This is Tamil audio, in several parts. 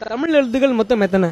தமிழ் எழுத்துக்கள் மொத்தம் எத்தனை?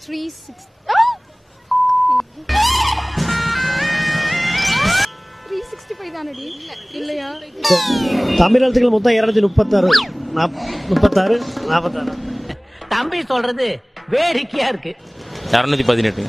Three six three sixty five தானடி? இல்லையா? தமிழ் எழுத்துக்கள் மொத்தம் இருநூத்தி முப்பத்தாறு முப்பத்தாறு நாற்பத்தாறு தம்பி சொல்றது வேடிக்கையா இருக்கு. இரநூத்தி பதினெட்டு.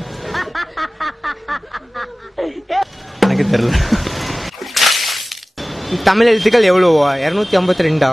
எனக்கு தெரியல. தமிழ் எழுத்துக்கள் எவ்வளோவா? இரநூத்தி ஐம்பத்தி ரெண்டா?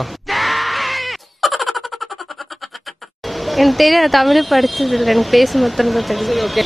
எனக்கு தெரியும் தமிழ் படிச்சது இல்லை. எனக்கு பேச மட்டும் தான் தெரியும். ஓகே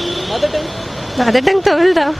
மதர் டங் தமிழ் தான்.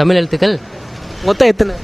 தமிழ் எழுத்துக்கள்? மொத்தம் எத்தனை?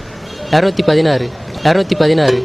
இரநூத்தி பதினாறு. இரநூத்தி பதினாறு.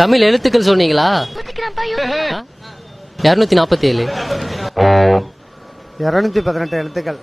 தமிழ் எழுத்துக்கள் சொன்னீங்களா? இரநூத்தி நாற்பத்தி ஏழு இருநூத்தி பதினெட்டு எழுத்துக்கள்.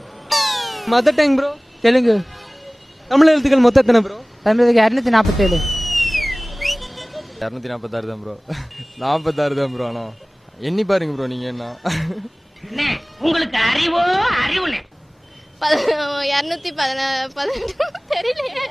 Mother tongue bro Telugu. Tamil எழுத்துக்கள் மொத்தம் எத்தனை ப்ரோ தமிழுக்கு இரநூத்தி நாற்பத்தேழு இரநூத்தி நாற்பத்தாறு தான் ப்ரோ நாற்பத்தாறு தான் ப்ரோ ஆனால் எண்ணி பாருங்க ப்ரோ நீங்கள் என்ன. உங்களுக்கு அறிவோ அறிவுனே இரநூத்தி பதினா பதினெட்டு தெரியலையே.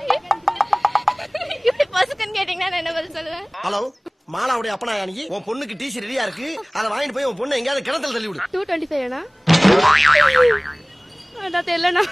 இப்படி பசுக்கன்னு கேட்டீங்கன்னா நான் என்ன பதில் சொல்லுவேன்? ஹலோ மாலாவுடைய அப்பனா நீ உன் பொண்ணுக்கு டிசி ரெடியா இருக்கு. அதை வாங்கிட்டு போய் உன் பொண்ணை எங்கேயாவது கிணத்துல தள்ளி விடு டூ டுவெண்ட்டி ஃபைவ்னா தெரியலண்ணா.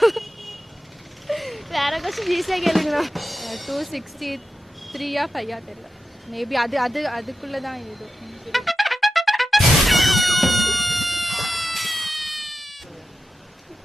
வேற கொஸ்டின் ஈஸியாக கேளுங்கண்ணா. டூ சிக்ஸ்டி த்ரீயா ஃபைவா தெரியல. மேபி அது அது அதுக்குள்ளே தான் இது.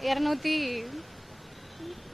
இரநூத்தி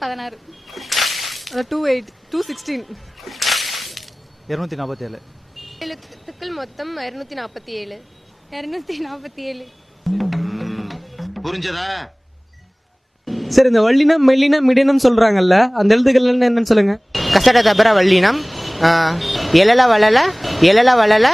பதினாறு. டூ எயிட் டூ சிக்ஸ்டீன் இருநூத்தி நாற்பத்தி ஏழு எழுத்துக்கள் மொத்தம் இரநூத்தி நாற்பத்தி ஏழு இரநூத்தி நாற்பத்தி ஏழு புரிஞ்சதா? சரி இந்த வள்ளினம் மெல்லினம் மிடினம் சொல்றாங்கல்ல அந்த எழுத்துக்கள் என்ன என்னன்னு சொல்லுங்க. கசட தபர வள்ளினம் எழல வளல எழல வளல.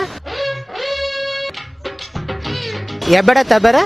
எபட தபர?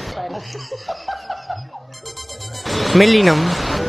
மெல்லினம்.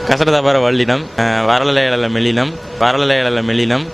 கசட தபார வல்லினம் வரல இழல மெல்லினம் வரல இழல மெல்லினம்.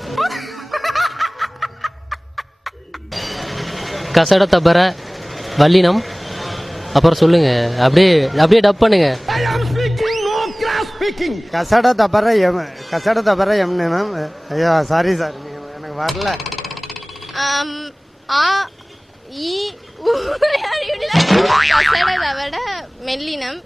கசட தபர வல்லினம் அப்புறம் சொல்லுங்க அப்படியே அப்படியே டப் பண்ணுங்க. கசட தபர எம் கசட தபர எம் நினம் ஐயோ சாரி சார் எனக்கு வரல ஆ இ உ கசட தவிட மெல்லினம்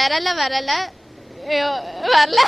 எரல வரல வரல.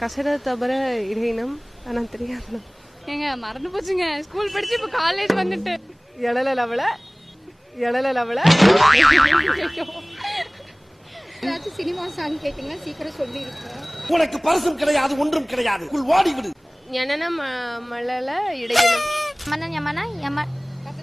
கசட தவிர இடையினம் ஆனா தெரியாது ஏங்க மறந்து போச்சுங்க. ஸ்கூல் படிச்சு இப்ப காலேஜ் வந்துட்டு. எழல லவல எழல லவல ஏதாச்சும் சினிமா சாங் கேட்டீங்கன்னா சீக்கிரம் சொல்லி உனக்கு பரிசும் கிடையாது ஒன்றும் கிடையாது. உள் ஓடி விடு. ஞனன மழல இடையினம் மன யமன யம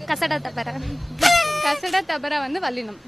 கசட தபர. கசட தபர வந்து வல்லினம்.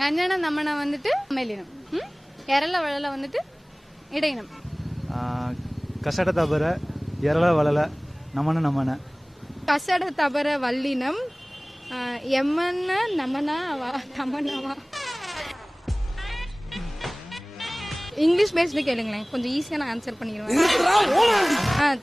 கஞ்சன நம்மன வந்துட்டு மெல்லினம் ம்? எரல வளல வந்துட்டு இடையினம். கசட தபர எரள வளல நமன நமன கசட தபர வல்லினம் எம்மன நமனாவா தமனாவா இங்கிலீஷ் பேஸ்டு கேளுங்களேன். கொஞ்சம் ஈஸியாக நான் ஆன்சர் பண்ணிடுவேன்.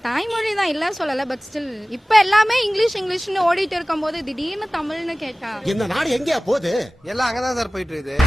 தாய்மொழி தான் இல்லை சொல்லலை பட் ஸ்டில் இப்போ எல்லாமே இங்கிலீஷ் இங்கிலீஷ்னு ஓடிட்டு இருக்கும்போது திடீர்னு தமிழ்னு கேட்டா. இந்த நாடு எங்கேயா போகுது? எல்லாம் அங்கதான் சார் போயிட்டு இருக்குது.